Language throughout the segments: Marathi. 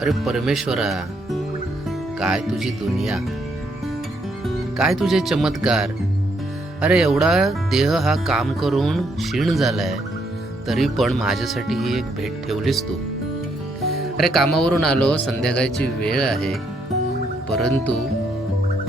अरे परमेश्वरा काय तुझी दुनिया? काय तुझे चमत्कार? अरे एवढा देह हा काम करून क्षीण झालाय तरी पण माझ्यासाठी ही एक भेट ठेवलीस तू. अरे कामावरून आलो संध्याकाळची वेळ आहे परंतु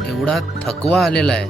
एवढा थकवा आलेला आहे.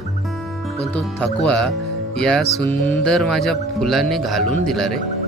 पण तो थकवा या सुंदर माझ्या फुलाने घालून दिला रे.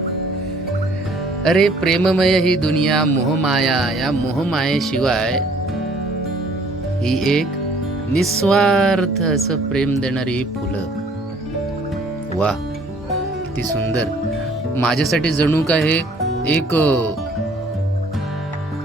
अरे प्रेममय ही दुनिया मोहमाया या मोहमायेशिवाय ही एक निस्वार्थ असं प्रेम देणारी ही फुलं. वा किती सुंदर. माझ्यासाठी जणू काय हे एक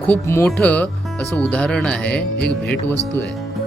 खूप मोठं असं उदाहरण आहे एक भेटवस्तू आहे.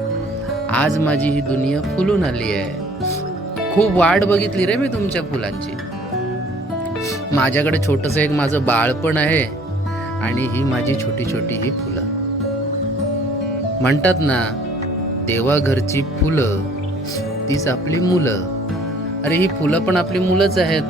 आज माझी ही दुनिया फुलून आली आहे. खूप वाट बघितली रे मी तुमच्या फुलांची. माझ्याकडे छोटस एक माझं बाळपण आहे आणि ही माझी छोटी छोटी ही फुलं. म्हणतात ना देवाघरची फुलं तीच आपली मुलं. अरे ही फुलं पण आपली मुलंच आहेत.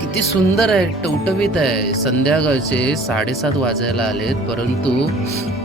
किती सुंदर आहे टवटवीत आहे. संध्याकाळचे साडेसात वाजायला आलेत परंतु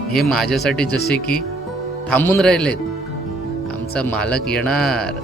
हे माझ्यासाठी जसे की थांबून राहिलेत. आमचा मालक येणार.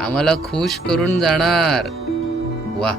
आम्हाला खुश करून जाणार. वा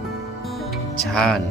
छान.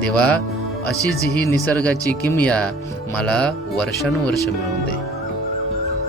देवा अशीच ही निसर्गाची किमया मला वर्षानुवर्ष मिळवून दे.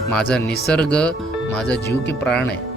माझा निसर्ग माझा जीव की प्राण आहे.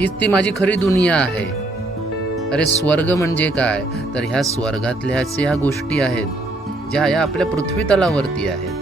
हीच ती माझी खरी दुनिया आहे. अरे स्वर्ग म्हणजे काय? तर ह्या स्वर्गातल्याच ह्या गोष्टी आहेत ज्या या आपल्या पृथ्वी तलावरती आहेत.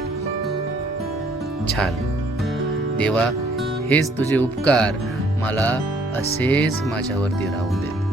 छान. देवा हेच तुझे उपकार मला असेच माझ्यावरती राहून दे.